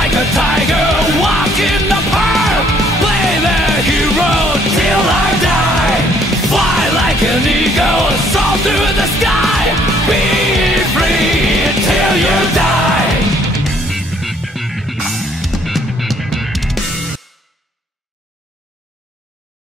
like a tiger, walk in the park, play the hero till I die. Fly like an eagle, soar through the sky.